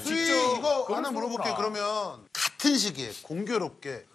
수희 이거 하나 물어볼게요. 그러면 같은 시기에 공교롭게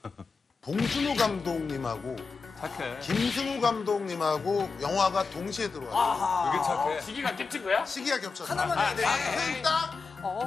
봉준호 감독님하고 착해. 김승우 감독님하고 영화가 동시에 들어왔어요. 되게 착해. 시기가 겹친 거야? 시기가 겹쳤어. 하나만 해야 돼. 딱,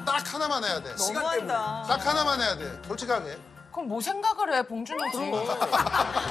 딱 하나만 해야 돼. 너무한다. 딱 하나만 해야 돼. 솔직하게. 그럼 뭐 생각을 해, 봉준호지.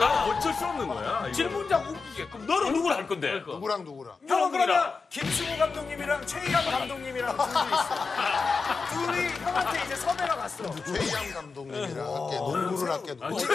이거 어쩔 수 없는 거야. 이거. 질문자가 웃기게끔 너는 누구를 할 건데? 누구랑 누구랑. 형은 그러면 김승우 감독님이랑 최희양 감독님이랑 둘이 있어. 둘이 형한테 이제 섭외가 갔어. 최희양 감독님이랑 할게. 농구를 할게. 농구.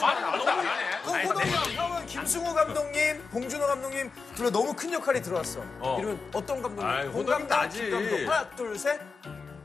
말을 안 하네. 그럼 호동이 형은 김승우 감독님, 봉준호 감독님 둘다 너무 큰 역할이 들어왔어. 어. 이러면 어떤 감독님? 호동이 감독, 나지. 김 감독. 하나, 둘, 셋.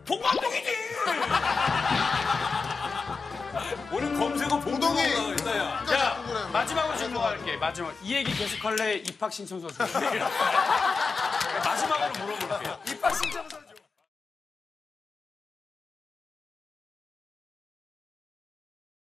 동감 호동이. 봉동이 있다 야. 끝까지 야. 마지막으로 질문할게. 마지막 이 얘기 계속할래? 입학 신청서 줘.